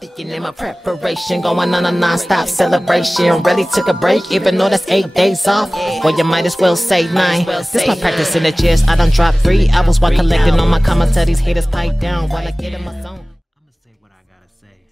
Thinking in my preparation, going on a non-stop celebration. Really took a break, even though that's eight days off. Well, you might as well say nine. This my practice in the gist. I done dropped three hours while collecting all my comments. Tell these haters pipe down while I get in my zone. I'ma say what I gotta say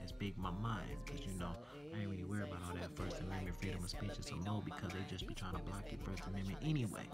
and speak my mind, cause you know I ain't really worried about all that First Amendment freedom of speech and some more because they just be trying to block your First Amendment anyway.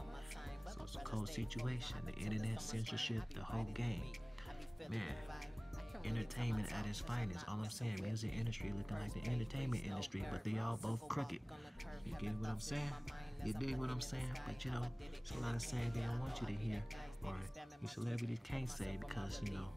So it's a cold situation. The internet censorship, the whole game. Man, entertainment at its finest. All I'm saying, music industry looking like the entertainment industry, but they all both crooked. You get what I'm saying? You dig what I'm saying? But you know, it's a lot of saying they don't want you to hear, or these celebrities can't say because you know.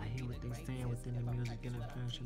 I hear what they saying within the music and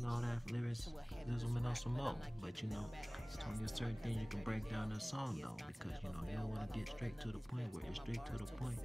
all that lyrics, There's lyricism and some more. But you know, it's only a certain things you can break down a song though, because you know you don't want to get straight to the point where it's straight to the point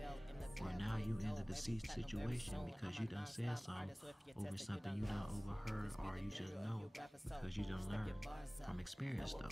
deceased situation because you done said something over something you done overheard or you just know because you done learned from experience though.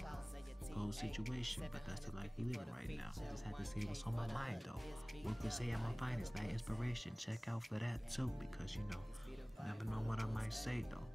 Cold situation, but that's the life we living right now. I just had to say what's on my mind though. What we say at my finest, that inspiration. Check out for that too because you know, never know what I might say though.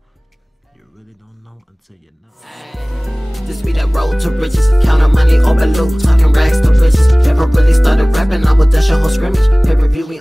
You really don't know until you know. This be that road to riches, counting money over loot, talking rags to riches. Never really started rapping, I would dash a whole scrimmage.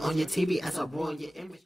On your TV as I ruin your image.